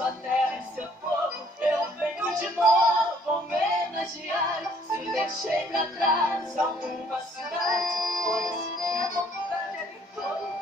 sua terra e seu povo. Eu venho de novo homenagear. Se deixei pra trás alguma cidade, pois minha vontade é de toda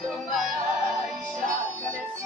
Cambará e Jacareci,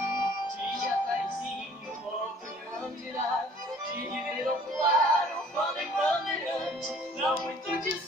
de Jataizinho, Morro Andirá, de Ribeirão Claro, fala em Bandeirante, não muito distante,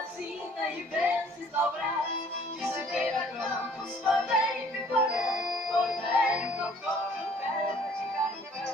Tomazina e Vences ao Brás, de Siqueira Campos, fala em Vitoré, Cornélio, Cocó, Pedra de Caricá.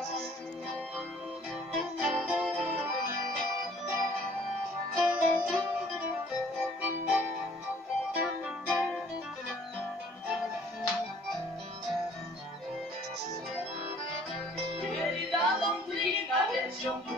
Querida Londrina, região do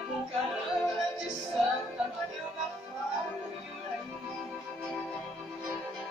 Amucarana, de Santa Maria da Flávia e Uraí.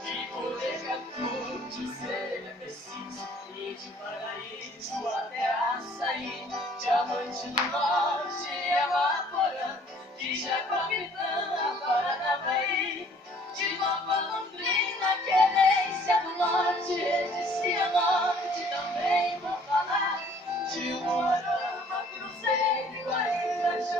De Porecatu, de Cerepecis e de Paraíso até Açaí, Diamante do Norte, Emaporã, de Jacobitã a Paranavaí, de Nova Londrina, querência do Norte, de Cianorte também vou falar, de Moarama,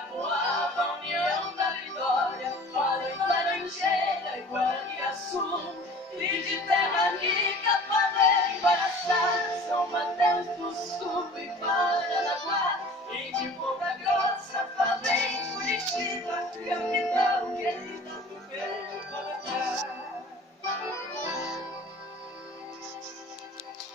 de Arapuava, União da Vitória, em Laranjeira Guaraniaçu, e de Terra Rica